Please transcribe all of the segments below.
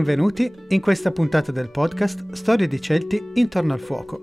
Benvenuti in questa puntata del podcast Storie di Celti intorno al fuoco,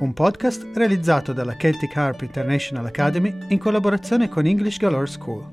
un podcast realizzato dalla Celtic Harp International Academy in collaborazione con English Galore School.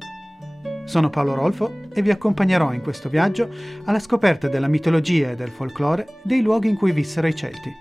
Sono Paolo Rolfo e vi accompagnerò in questo viaggio alla scoperta della mitologia e del folklore dei luoghi in cui vissero i Celti.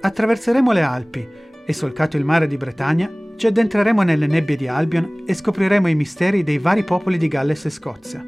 Attraverseremo le Alpi e solcato il mare di Bretagna ci addentreremo nelle nebbie di Albion e scopriremo i misteri dei vari popoli di Galles e Scozia.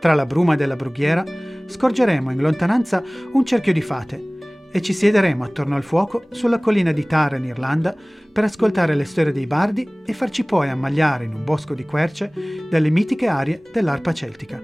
Tra la bruma della brughiera scorgeremo in lontananza un cerchio di fate e ci siederemo attorno al fuoco sulla collina di Tara in Irlanda per ascoltare le storie dei bardi e farci poi ammagliare in un bosco di querce dalle mitiche arie dell'arpa celtica.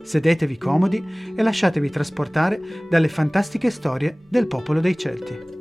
Sedetevi comodi e lasciatevi trasportare dalle fantastiche storie del popolo dei Celti.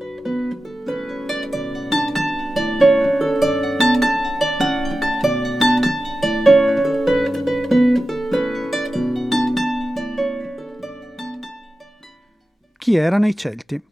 Chi erano i Celti?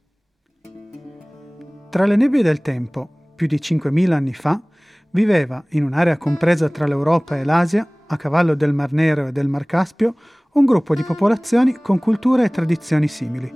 Tra le nebbie del tempo, più di 5.000 anni fa, viveva, in un'area compresa tra l'Europa e l'Asia, a cavallo del Mar Nero e del Mar Caspio, un gruppo di popolazioni con culture e tradizioni simili.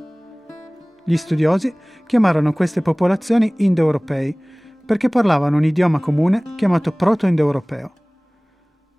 Gli studiosi chiamarono queste popolazioni indoeuropei perché parlavano un idioma comune chiamato proto-indoeuropeo.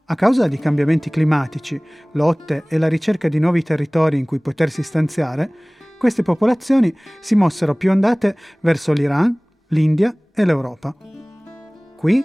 A causa di cambiamenti climatici, lotte e la ricerca di nuovi territori in cui potersi stanziare, queste popolazioni si mossero più ondate verso l'Iran, l'India e l'Europa. Qui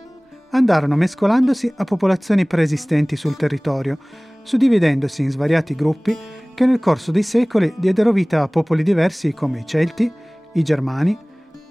andarono mescolandosi a popolazioni preesistenti sul territorio, suddividendosi in svariati gruppi che nel corso dei secoli diedero vita a popoli diversi come i Celti, i Germani,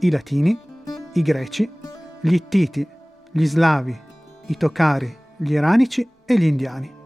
i Latini, i Greci, gli Ittiti, gli Slavi, i Tocari, gli Iranici e gli Indiani.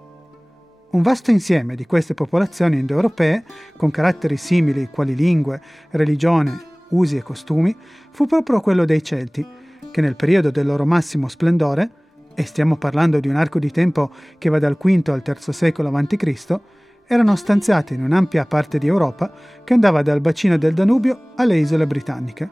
Un vasto insieme di queste popolazioni indoeuropee, con caratteri simili quali lingue, religione, usi e costumi, fu proprio quello dei Celti, che nel periodo del loro massimo splendore, e stiamo parlando di un arco di tempo che va dal V al III secolo a.C., erano stanziati in un'ampia parte di Europa che andava dal bacino del Danubio alle isole britanniche.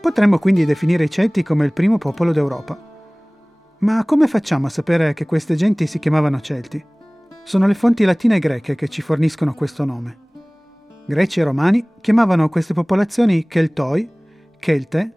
Potremmo quindi definire i Celti come il primo popolo d'Europa. Ma come facciamo a sapere che queste genti si chiamavano Celti? Sono le fonti latine e greche che ci forniscono questo nome. Greci e romani chiamavano queste popolazioni Keltoi, Kelte,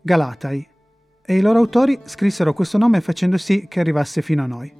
Galatai, e i loro autori scrissero questo nome facendo sì che arrivasse fino a noi.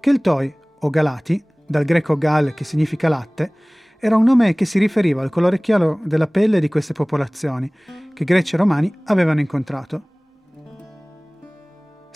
Keltoi, o Galati, dal greco gal che significa latte, era un nome che si riferiva al colore chiaro della pelle di queste popolazioni, che greci e romani avevano incontrato.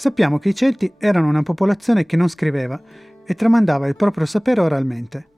Sappiamo che i Celti erano una popolazione che non scriveva e tramandava il proprio sapere oralmente.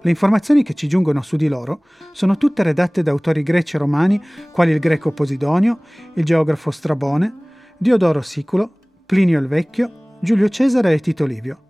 Le informazioni che ci giungono su di loro sono tutte redatte da autori greci e romani quali il greco Posidonio, il geografo Strabone, Diodoro Siculo, Plinio il Vecchio, Giulio Cesare e Tito Livio.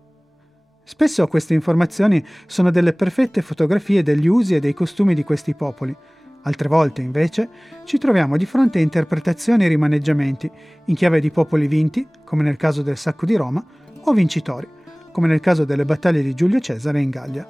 Spesso queste informazioni sono delle perfette fotografie degli usi e dei costumi di questi popoli, Altre volte, invece, ci troviamo di fronte a interpretazioni e rimaneggiamenti in chiave di popoli vinti, come nel caso del sacco di Roma, o vincitori, come nel caso delle battaglie di Giulio Cesare in Gallia.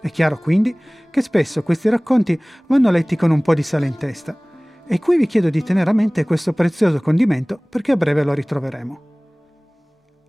È chiaro quindi che spesso questi racconti vanno letti con un po' di sale in testa, e qui vi chiedo di tenere a mente questo prezioso condimento perché a breve lo ritroveremo.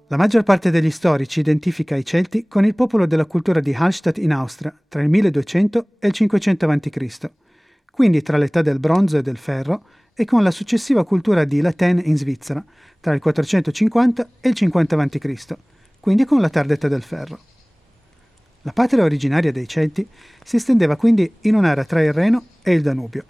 La maggior parte degli storici identifica i Celti con il popolo della cultura di Hallstatt in Austria tra il 1200 e il 500 a.C., quindi tra l'età del bronzo e del ferro, e con la successiva cultura di Laten in Svizzera, tra il 450 e il 50 a.C., quindi con la tarda età del ferro. La patria originaria dei Celti si estendeva quindi in un'area tra il Reno e il Danubio.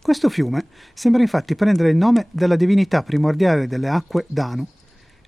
Questo fiume sembra infatti prendere il nome dalla divinità primordiale delle acque Danu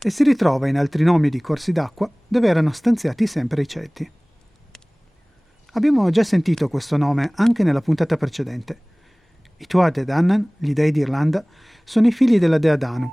e si ritrova in altri nomi di corsi d'acqua dove erano stanziati sempre i Celti. Abbiamo già sentito questo nome anche nella puntata precedente. I Tuatha ed Annan, gli dei d'Irlanda, sono i figli della dea Danu,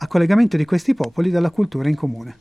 a collegamento di questi popoli dalla cultura in comune.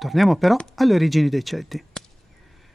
Torniamo però alle origini dei Celti.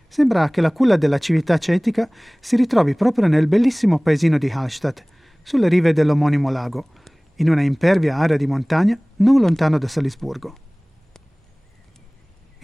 Sembra che la culla della civiltà celtica si ritrovi proprio nel bellissimo paesino di Hallstatt, sulle rive dell'omonimo lago, in una impervia area di montagna non lontano da Salisburgo.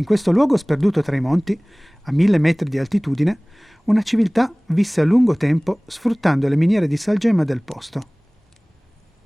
In questo luogo sperduto tra i monti, a mille metri di altitudine, una civiltà visse a lungo tempo sfruttando le miniere di salgemma del posto.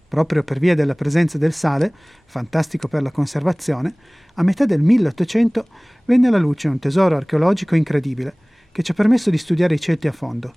Proprio per via della presenza del sale, fantastico per la conservazione, a metà del 1800 venne alla luce un tesoro archeologico incredibile che ci ha permesso di studiare i Celti a fondo.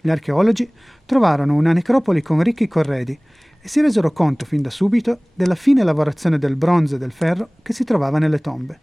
Gli archeologi trovarono una necropoli con ricchi corredi e si resero conto fin da subito della fine lavorazione del bronzo e del ferro che si trovava nelle tombe.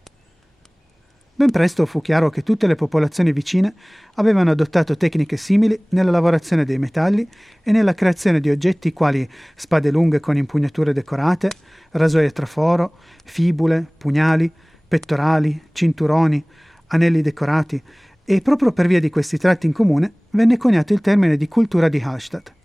Ben presto fu chiaro che tutte le popolazioni vicine avevano adottato tecniche simili nella lavorazione dei metalli e nella creazione di oggetti quali spade lunghe con impugnature decorate, rasoi a traforo, fibule, pugnali, pettorali, cinturoni, anelli decorati e proprio per via di questi tratti in comune venne coniato il termine di cultura di Hallstatt.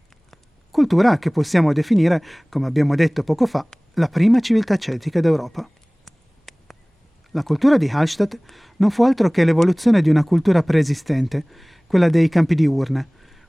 Cultura che possiamo definire, come abbiamo detto poco fa, la prima civiltà celtica d'Europa. La cultura di Hallstatt non fu altro che l'evoluzione di una cultura preesistente, quella dei campi di urne,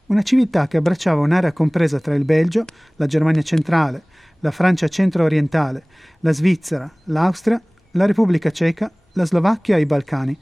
una civiltà che abbracciava un'area compresa tra il Belgio, la Germania centrale, la Francia centro-orientale, la Svizzera, l'Austria, la Repubblica Ceca, la Slovacchia e i Balcani,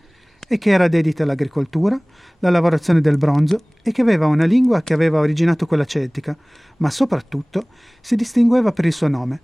e che era dedita all'agricoltura, alla lavorazione del bronzo e che aveva una lingua che aveva originato quella celtica, ma soprattutto si distingueva per il suo nome,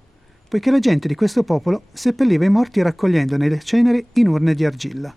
poiché la gente di questo popolo seppelliva i morti raccogliendone le ceneri in urne di argilla.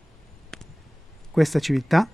Questa civiltà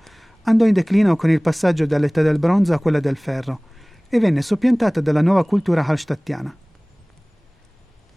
andò in declino con il passaggio dall'età del bronzo a quella del ferro e venne soppiantata dalla nuova cultura hallstattiana.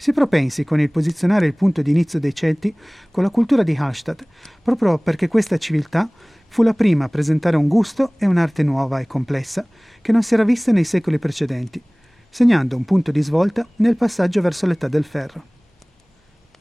Si propensi con il posizionare il punto di inizio dei Celti con la cultura di Hallstatt, proprio perché questa civiltà fu la prima a presentare un gusto e un'arte nuova e complessa che non si era vista nei secoli precedenti, segnando un punto di svolta nel passaggio verso l'età del ferro.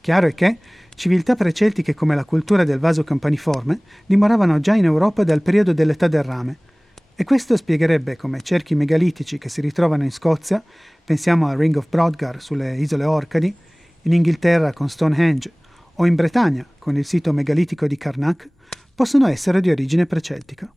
Chiaro è che civiltà preceltiche come la cultura del vaso campaniforme dimoravano già in Europa dal periodo dell'età del rame, e questo spiegherebbe come cerchi megalitici che si ritrovano in Scozia, pensiamo al Ring of Brodgar sulle isole Orcadi, in Inghilterra con Stonehenge o in Bretagna con il sito megalitico di Karnak, possono essere di origine preceltica.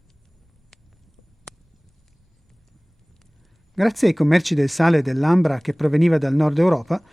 Grazie ai commerci del sale e dell'ambra che proveniva dal nord Europa,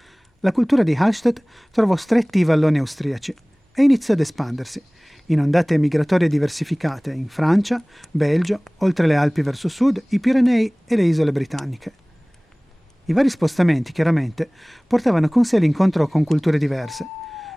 la cultura di Hallstatt trovò stretti i valloni austriaci e iniziò ad espandersi, in ondate migratorie diversificate in Francia, Belgio, oltre le Alpi verso sud, i Pirenei e le isole britanniche. I vari spostamenti, chiaramente, portavano con sé l'incontro con culture diverse,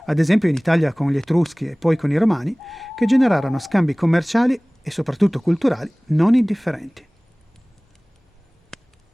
ad esempio in Italia con gli Etruschi e poi con i Romani, che generarono scambi commerciali e soprattutto culturali non indifferenti.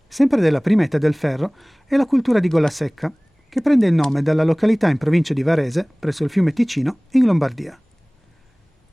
Sempre della prima età del ferro è la cultura di Gola Secca, che prende il nome dalla località in provincia di Varese, presso il fiume Ticino, in Lombardia.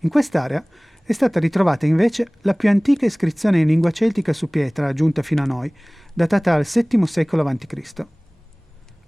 In quest'area è stata ritrovata invece la più antica iscrizione in lingua celtica su pietra giunta fino a noi, datata al VII secolo a.C.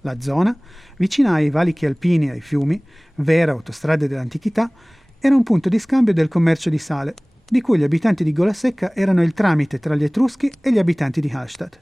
La zona, vicina ai valichi alpini e ai fiumi, vera autostrada dell'antichità, era un punto di scambio del commercio di sale, di cui gli abitanti di Gola Secca erano il tramite tra gli Etruschi e gli abitanti di Hallstatt.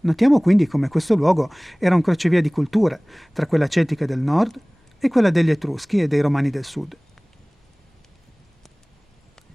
Notiamo quindi come questo luogo era un crocevia di culture, tra quella celtica del nord e quella degli Etruschi e dei Romani del sud.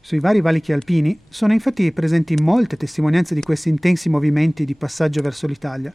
Sui vari valichi alpini sono infatti presenti molte testimonianze di questi intensi movimenti di passaggio verso l'Italia,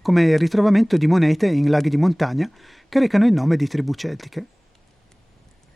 come il ritrovamento di monete in laghi di montagna che recano il nome di tribù celtiche.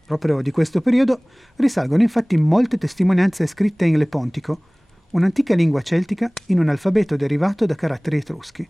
Proprio di questo periodo risalgono infatti molte testimonianze scritte in Lepontico, un'antica lingua celtica in un alfabeto derivato da caratteri etruschi.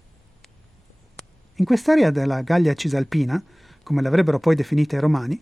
In quest'area della Gallia Cisalpina, come l'avrebbero poi definita i romani,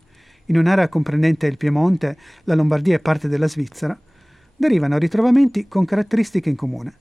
in un'area comprendente il Piemonte, la Lombardia e parte della Svizzera, derivano ritrovamenti con caratteristiche in comune.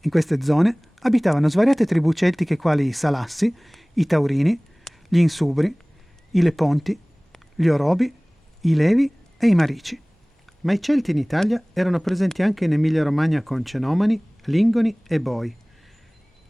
In queste zone abitavano svariate tribù celtiche quali i Salassi, i Taurini, gli Insubri, i Leponti, gli Orobi, i Levi e i Marici. Ma i Celti in Italia erano presenti anche in Emilia-Romagna con Cenomani, Lingoni e Boi,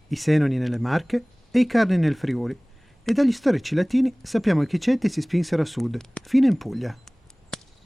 i Senoni nelle Marche e i Carni nel Friuli, e dagli storici latini sappiamo che i Celti si spinsero a sud, fino in Puglia.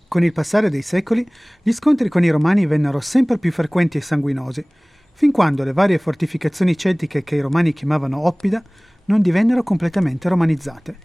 Con il passare dei secoli, gli scontri con i Romani vennero sempre più frequenti e sanguinosi, fin quando le varie fortificazioni celtiche che i Romani chiamavano Oppida non divennero completamente romanizzate.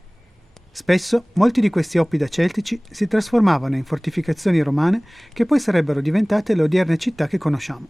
Spesso molti di questi oppida celtici si trasformavano in fortificazioni romane che poi sarebbero diventate le odierne città che conosciamo.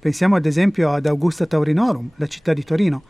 Pensiamo ad esempio ad Augusta Taurinorum, la città di Torino,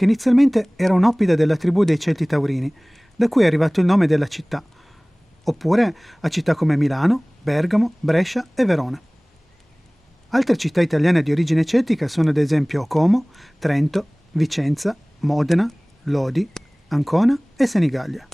che inizialmente era un'oppida della tribù dei Celti Taurini, da cui è arrivato il nome della città, oppure a città come Milano, Bergamo, Brescia e Verona. Altre città italiane di origine celtica sono ad esempio Como, Trento, Vicenza, Modena, Lodi, Ancona e Senigallia.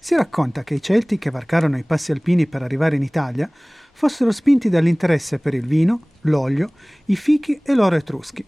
Si racconta che i Celti che varcarono i passi alpini per arrivare in Italia fossero spinti dall'interesse per il vino, l'olio, i fichi e l'oro etruschi.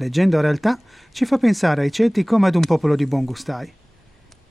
Leggendo realtà ci fa pensare ai Celti come ad un popolo di buon gustai.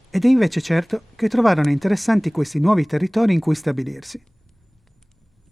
Ed è invece certo che trovarono interessanti questi nuovi territori in cui stabilirsi.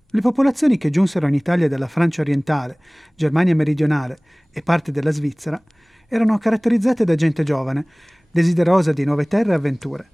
Le popolazioni che giunsero in Italia dalla Francia orientale, Germania meridionale e parte della Svizzera erano caratterizzate da gente giovane, desiderosa di nuove terre e avventure.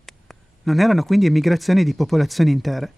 Non erano quindi emigrazioni di popolazioni intere.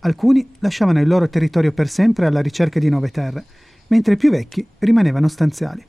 Alcuni lasciavano il loro territorio per sempre alla ricerca di nuove terre, mentre i più vecchi rimanevano stanziali.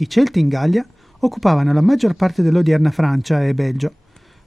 I Celti in Gallia occupavano la maggior parte dell'odierna Francia e Belgio,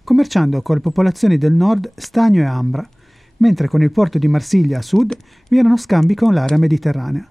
commerciando con le popolazioni del nord Stagno e Ambra, mentre con il porto di Marsiglia a sud vi erano scambi con l'area mediterranea.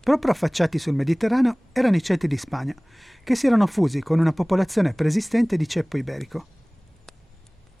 Proprio affacciati sul Mediterraneo erano i Celti di Spagna, che si erano fusi con una popolazione preesistente di ceppo iberico.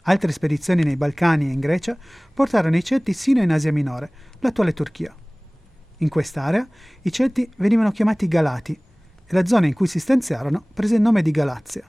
Altre spedizioni nei Balcani e in Grecia portarono i Celti sino in Asia Minore, l'attuale Turchia. In quest'area i Celti venivano chiamati Galati e la zona in cui si stanziarono prese il nome di Galazia.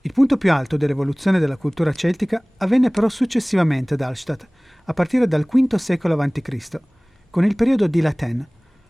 Il punto più alto dell'evoluzione della cultura celtica avvenne però successivamente ad Alstadt, a partire dal V secolo a.C., con il periodo di Laten,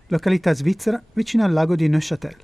località svizzera vicino al lago di Neuchâtel.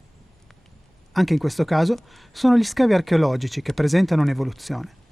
Anche in questo caso sono gli scavi archeologici che presentano un'evoluzione.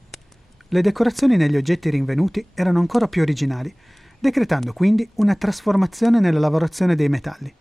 Le decorazioni negli oggetti rinvenuti erano ancora più originali, decretando quindi una trasformazione nella lavorazione dei metalli.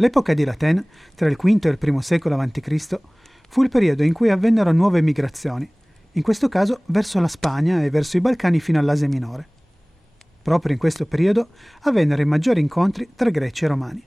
L'epoca di Laten, tra il V e il I secolo a.C., fu il periodo in cui avvennero nuove migrazioni, in questo caso verso la Spagna e verso i Balcani fino all'Asia minore. Proprio in questo periodo avvennero i maggiori incontri tra greci e romani.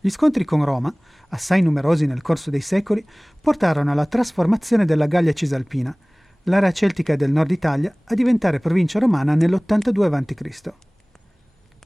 Gli scontri con Roma, assai numerosi nel corso dei secoli, portarono alla trasformazione della Gallia Cisalpina, l'area celtica del nord Italia, a diventare provincia romana nell'82 a.C.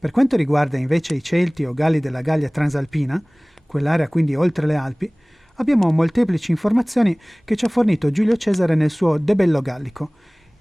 Per quanto riguarda invece i Celti o Galli della Gallia Transalpina, quell'area quindi oltre le Alpi, abbiamo molteplici informazioni che ci ha fornito Giulio Cesare nel suo De Bello Gallico,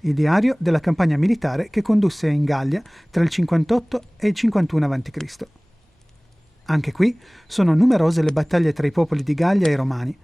il diario della campagna militare che condusse in Gallia tra il 58 e il 51 a.C. Anche qui sono numerose le battaglie tra i popoli di Gallia e i Romani,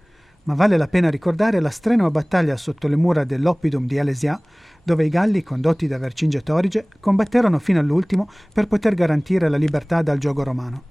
ma vale la pena ricordare la strenua battaglia sotto le mura dell'Oppidum di Alesia, dove i Galli, condotti da Vercingetorige, combatterono fino all'ultimo per poter garantire la libertà dal gioco romano.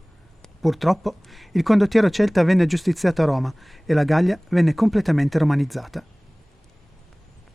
Purtroppo, il condottiero celta venne giustiziato a Roma e la Gallia venne completamente romanizzata.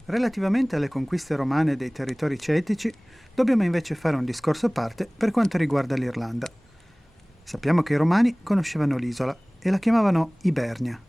Relativamente alle conquiste romane dei territori celtici, dobbiamo invece fare un discorso a parte per quanto riguarda l'Irlanda. Sappiamo che i romani conoscevano l'isola e la chiamavano Ibernia.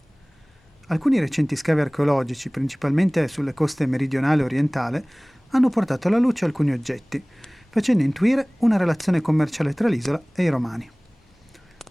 Alcuni recenti scavi archeologici, principalmente sulle coste meridionale e orientale, hanno portato alla luce alcuni oggetti, facendo intuire una relazione commerciale tra l'isola e i romani.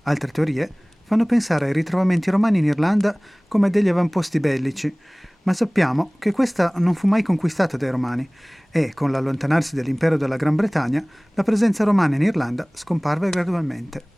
Altre teorie fanno pensare ai ritrovamenti romani in Irlanda come degli avamposti bellici, ma sappiamo che questa non fu mai conquistata dai romani e, con l'allontanarsi dell'impero della Gran Bretagna, la presenza romana in Irlanda scomparve gradualmente.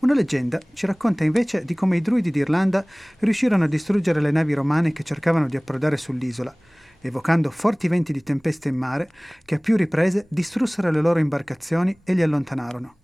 Una leggenda ci racconta invece di come i druidi d'Irlanda riuscirono a distruggere le navi romane che cercavano di approdare sull'isola, evocando forti venti di tempesta in mare che a più riprese distrussero le loro imbarcazioni e li allontanarono.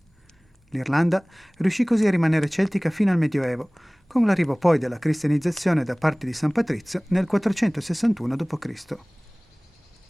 L'Irlanda riuscì così a rimanere celtica fino al Medioevo, con l'arrivo poi della cristianizzazione da parte di San Patrizio nel 461 d.C.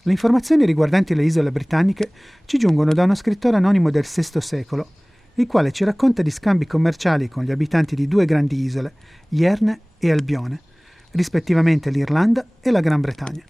Le informazioni riguardanti le isole britanniche ci giungono da uno scrittore anonimo del VI secolo, il quale ci racconta di scambi commerciali con gli abitanti di due grandi isole, Ierne e Albione, rispettivamente l'Irlanda e la Gran Bretagna.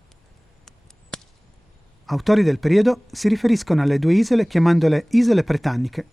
Autori del periodo si riferiscono alle due isole chiamandole isole britanniche,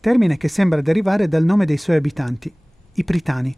termine che sembra derivare dal nome dei suoi abitanti, i Pritani,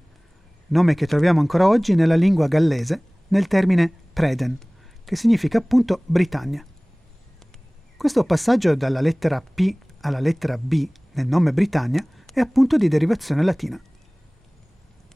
nome che troviamo ancora oggi nella lingua gallese nel termine Preden, che significa appunto Britannia. Questo passaggio dalla lettera P alla lettera B nel nome Britannia è appunto di derivazione latina.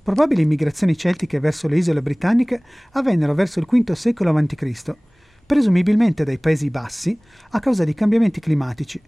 Probabili immigrazioni celtiche verso le isole britanniche avvennero verso il V secolo a.C., presumibilmente dai Paesi Bassi a causa di cambiamenti climatici,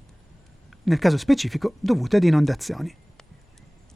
nel caso specifico dovute ad inondazioni.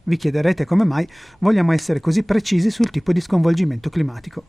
Vi chiederete come mai vogliamo essere così precisi sul tipo di sconvolgimento climatico.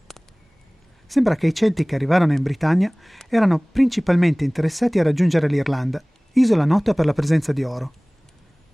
Sembra che i Celti che arrivarono in Britannia erano principalmente interessati a raggiungere l'Irlanda, isola nota per la presenza di oro.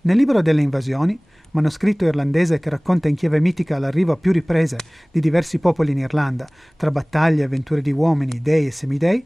Nel libro delle invasioni, manoscritto irlandese che racconta in chiave mitica l'arrivo a più riprese di diversi popoli in Irlanda, tra battaglie, avventure di uomini, dei e semidei,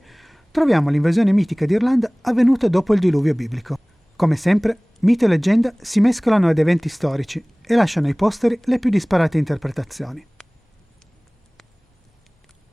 troviamo l'invasione mitica d'Irlanda avvenuta dopo il diluvio biblico. Come sempre, mito e leggenda si mescolano ad eventi storici e lasciano ai posteri le più disparate interpretazioni.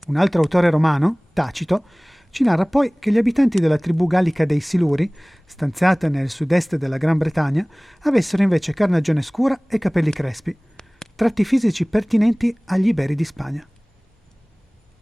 Un altro autore romano, Tacito, ci narra poi che gli abitanti della tribù gallica dei Siluri, stanziata nel sud-est della Gran Bretagna, avessero invece carnagione scura e capelli crespi, tratti fisici pertinenti agli iberi di Spagna.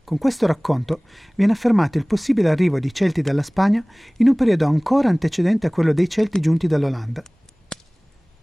Con questo racconto viene affermato il possibile arrivo di Celti dalla Spagna in un periodo ancora antecedente a quello dei Celti giunti dall'Olanda.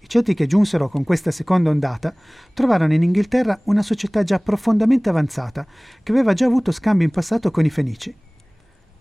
Celti che giunsero con questa seconda ondata trovarono in Inghilterra una società già profondamente avanzata, che aveva già avuto scambi in passato con i Fenici.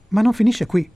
Ma non finisce qui.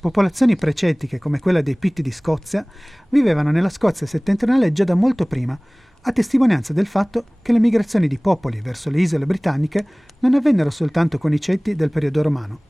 Popolazioni preceltiche come quella dei Pitti di Scozia vivevano nella Scozia settentrionale già da molto prima, a testimonianza del fatto che le migrazioni di popoli verso le isole britanniche non avvennero soltanto con i Celti del periodo romano.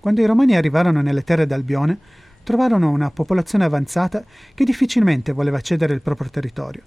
Quando i Romani arrivarono nelle terre d'Albione, trovarono una popolazione avanzata che difficilmente voleva cedere il proprio territorio.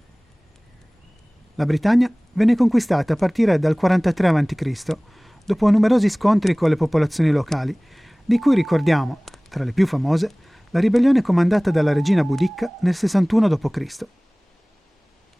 La Britannia venne conquistata a partire dal 43 a.C., dopo numerosi scontri con le popolazioni locali, di cui ricordiamo, tra le più famose, la ribellione comandata dalla regina Budicca nel 61 d.C.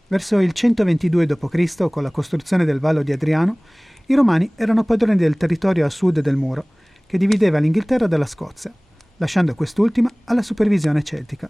Verso il 122 d.C., con la costruzione del Vallo di Adriano, i Romani erano padroni del territorio a sud del muro, che divideva l'Inghilterra dalla Scozia lasciando quest'ultima alla supervisione celtica.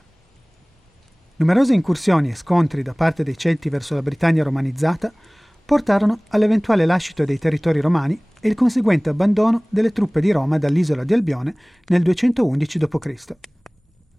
Numerose incursioni e scontri da parte dei Celti verso la Britannia romanizzata portarono all'eventuale lascito dei territori romani e il conseguente abbandono delle truppe di Roma dall'isola di Albione nel 211 d.C.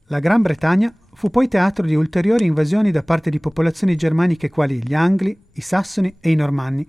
La Gran Bretagna fu poi teatro di ulteriori invasioni da parte di popolazioni germaniche quali gli Angli, i Sassoni e i Normanni,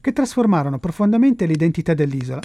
che trasformarono profondamente l'identità dell'isola,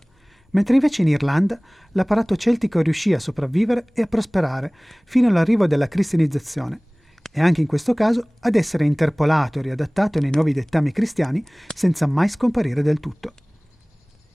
mentre invece in Irlanda l'apparato celtico riuscì a sopravvivere e a prosperare fino all'arrivo della cristianizzazione e anche in questo caso ad essere interpolato e riadattato nei nuovi dettami cristiani senza mai scomparire del tutto.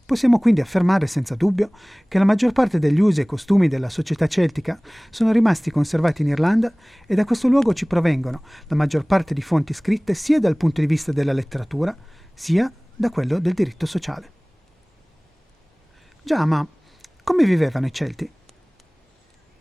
Possiamo quindi affermare senza dubbio che la maggior parte degli usi e costumi della società celtica sono rimasti conservati in Irlanda e da questo luogo ci provengono la maggior parte di fonti scritte sia dal punto di vista della letteratura sia da quello del diritto sociale. Già, ma come vivevano i Celti?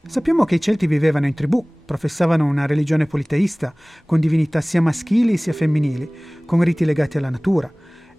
Sappiamo che i Celti vivevano in tribù, professavano una religione politeista, con divinità sia maschili sia femminili, con riti legati alla natura,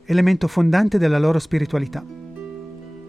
elemento fondante della loro spiritualità.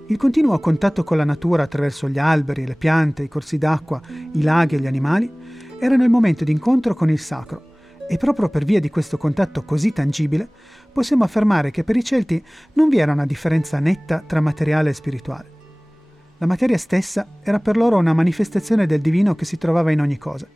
Il continuo contatto con la natura attraverso gli alberi, le piante, i corsi d'acqua, i laghi e gli animali erano il momento di incontro con il sacro, e proprio per via di questo contatto così tangibile possiamo affermare che per i Celti non vi era una differenza netta tra materiale e spirituale. La materia stessa era per loro una manifestazione del divino che si trovava in ogni cosa.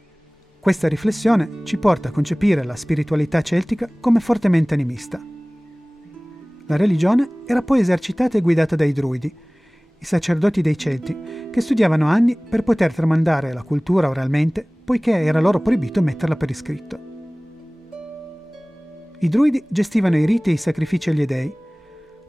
Questa riflessione ci porta a concepire la spiritualità celtica come fortemente animista. La religione era poi esercitata e guidata dai druidi, i sacerdoti dei Celti, che studiavano anni per poter tramandare la cultura oralmente, poiché era loro proibito metterla per iscritto. I druidi gestivano i riti e i sacrifici agli dei,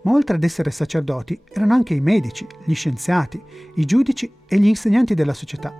ma oltre ad essere sacerdoti erano anche i medici, gli scienziati, i giudici e gli insegnanti della società.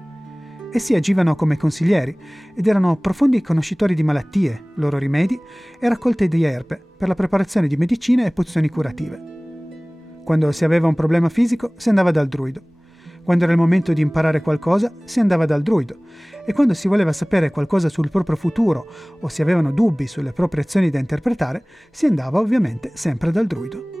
Essi agivano come consiglieri ed erano profondi conoscitori di malattie, loro rimedi e raccolte di erbe per la preparazione di medicine e pozioni curative. Quando si aveva un problema fisico si andava dal druido quando era il momento di imparare qualcosa, si andava dal druido e quando si voleva sapere qualcosa sul proprio futuro o si avevano dubbi sulle proprie azioni da interpretare, si andava ovviamente sempre dal druido.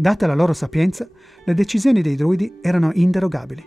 Data la loro sapienza, le decisioni dei druidi erano inderogabili.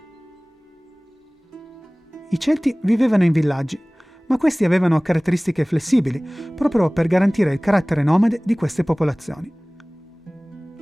I Celti vivevano in villaggi, ma questi avevano caratteristiche flessibili, proprio per garantire il carattere nomade di queste popolazioni.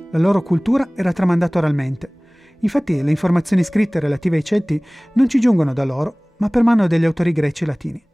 La loro cultura era tramandata oralmente, Infatti le informazioni scritte relative ai Celti non ci giungono da loro, ma per mano degli autori greci e latini.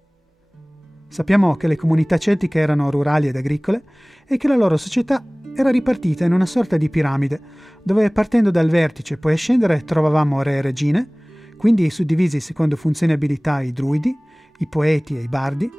Sappiamo che le comunità celtiche erano rurali ed agricole e che la loro società era ripartita in una sorta di piramide, dove partendo dal vertice poi a scendere trovavamo re e regine, quindi suddivisi secondo funzioni e abilità i druidi, i poeti e i bardi,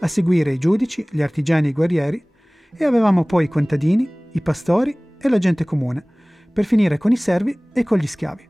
a seguire i giudici, gli artigiani e i guerrieri, e avevamo poi i contadini, i pastori e la gente comune, per finire con i servi e con gli schiavi.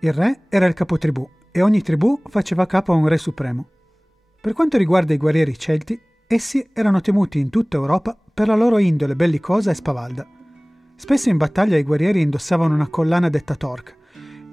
Il re era il capotribù e ogni tribù faceva capo a un re supremo. Per quanto riguarda i guerrieri celti, essi erano temuti in tutta Europa per la loro indole bellicosa e spavalda. Spesso in battaglia i guerrieri indossavano una collana detta torque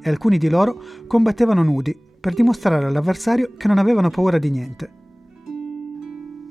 e alcuni di loro combattevano nudi per dimostrare all'avversario che non avevano paura di niente.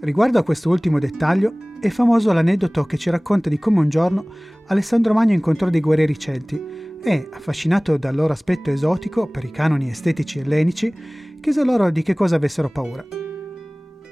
Riguardo a questo ultimo dettaglio, è famoso l'aneddoto che ci racconta di come un giorno Alessandro Magno incontrò dei guerrieri celti e, affascinato dal loro aspetto esotico per i canoni estetici ellenici, chiese loro di che cosa avessero paura.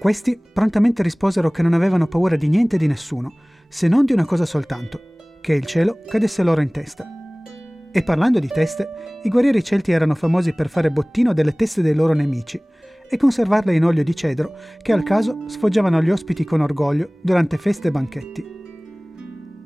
Questi prontamente risposero che non avevano paura di niente e di nessuno, se non di una cosa soltanto, che il cielo cadesse loro in testa. E parlando di teste, i guerrieri celti erano famosi per fare bottino delle teste dei loro nemici, e conservarle in olio di cedro che al caso sfoggiavano gli ospiti con orgoglio durante feste e banchetti.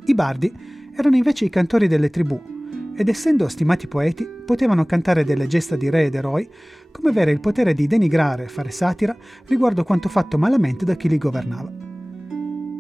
I bardi erano invece i cantori delle tribù ed essendo stimati poeti potevano cantare delle gesta di re ed eroi come avere il potere di denigrare e fare satira riguardo quanto fatto malamente da chi li governava.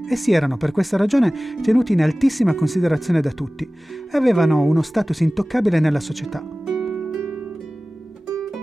Essi erano per questa ragione tenuti in altissima considerazione da tutti e avevano uno status intoccabile nella società.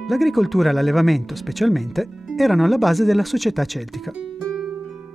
L'agricoltura e l'allevamento, specialmente, erano alla base della società celtica.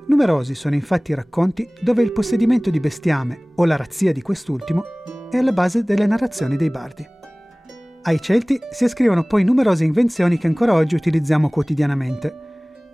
Numerosi sono infatti i racconti dove il possedimento di bestiame o la razzia di quest'ultimo è alla base delle narrazioni dei bardi. Ai Celti si ascrivono poi numerose invenzioni che ancora oggi utilizziamo quotidianamente.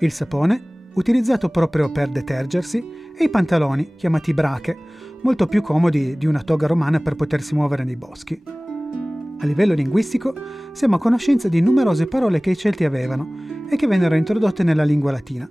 Il sapone, utilizzato proprio per detergersi, e i pantaloni, chiamati brache, molto più comodi di una toga romana per potersi muovere nei boschi. A livello linguistico siamo a conoscenza di numerose parole che i Celti avevano e che vennero introdotte nella lingua latina.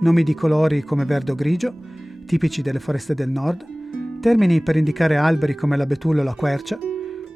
Nomi di colori come verde o grigio, tipici delle foreste del nord, termini per indicare alberi come la betulla o la quercia,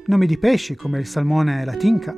nomi di pesci come il salmone e la tinca,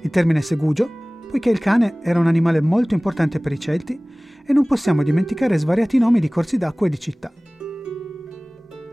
il termine segugio, poiché il cane era un animale molto importante per i Celti e non possiamo dimenticare svariati nomi di corsi d'acqua e di città.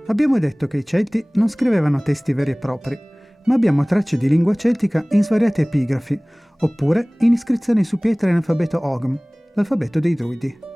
Abbiamo detto che i Celti non scrivevano testi veri e propri, ma abbiamo tracce di lingua celtica in svariate epigrafi, oppure in iscrizioni su pietre in alfabeto Ogm, l'alfabeto dei druidi.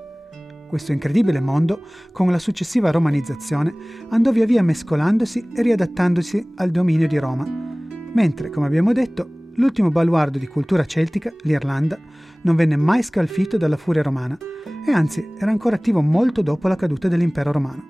Questo incredibile mondo, con la successiva romanizzazione, andò via via mescolandosi e riadattandosi al dominio di Roma, mentre, come abbiamo detto, l'ultimo baluardo di cultura celtica, l'Irlanda, non venne mai scalfito dalla furia romana e anzi era ancora attivo molto dopo la caduta dell'impero romano.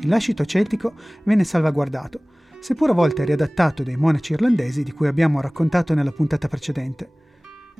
Il lascito celtico venne salvaguardato, seppur a volte riadattato dai monaci irlandesi di cui abbiamo raccontato nella puntata precedente.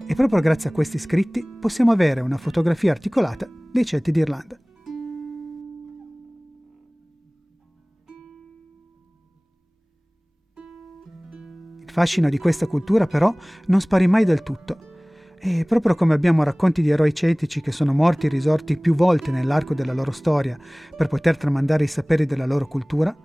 E proprio grazie a questi scritti possiamo avere una fotografia articolata dei Celti d'Irlanda. Il fascino di questa cultura però non sparì mai del tutto. E proprio come abbiamo racconti di eroi celtici che sono morti e risorti più volte nell'arco della loro storia per poter tramandare i saperi della loro cultura,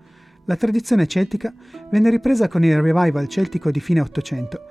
la tradizione celtica venne ripresa con il revival celtico di fine Ottocento,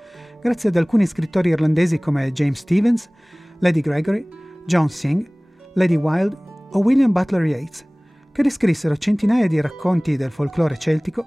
grazie ad alcuni scrittori irlandesi come James Stevens, Lady Gregory, John Singh, Lady Wilde o William Butler Yeats, che descrissero centinaia di racconti del folklore celtico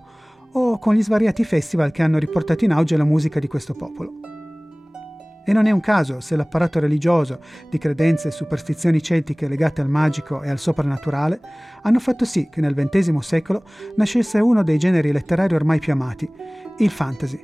o con gli svariati festival che hanno riportato in auge la musica di questo popolo. E non è un caso se l'apparato religioso di credenze e superstizioni celtiche legate al magico e al soprannaturale hanno fatto sì che nel XX secolo nascesse uno dei generi letterari ormai più amati, il fantasy.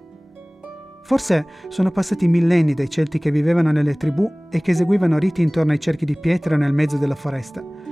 Forse sono passati millenni dai celti che vivevano nelle tribù e che eseguivano riti intorno ai cerchi di pietra nel mezzo della foresta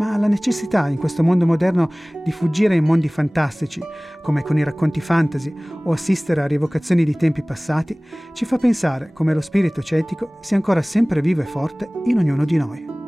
ma la necessità in questo mondo moderno di fuggire in mondi fantastici, come con i racconti fantasy, o assistere a rievocazioni di tempi passati, ci fa pensare come lo spirito celtico sia ancora sempre vivo e forte in ognuno di noi.